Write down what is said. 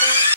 you